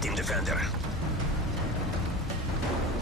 Team Defender.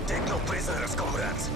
Take no prisoners, comrades.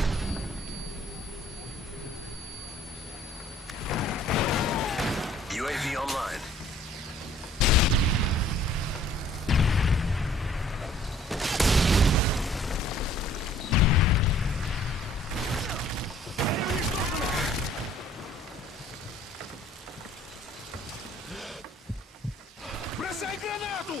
sai granado!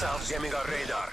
Hostiles jamming our radar.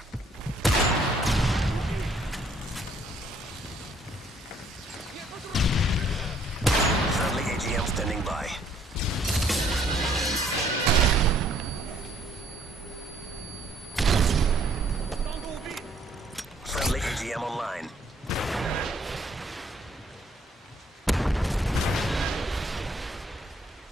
Friendly AGM standing by.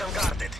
them guarded.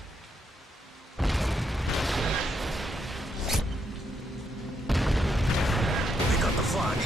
We got the flag.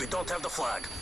We don't have the flag.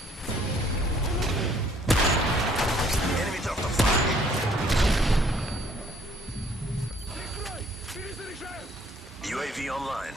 UAV online.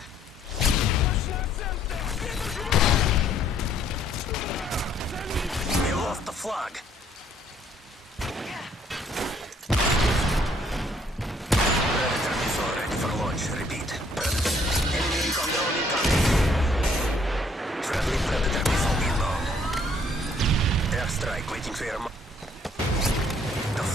We lost the flag.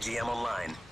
BGM online.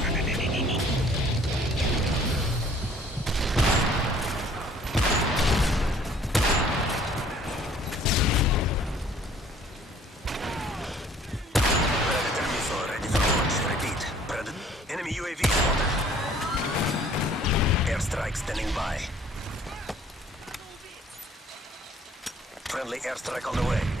Friendly airstrike on the way.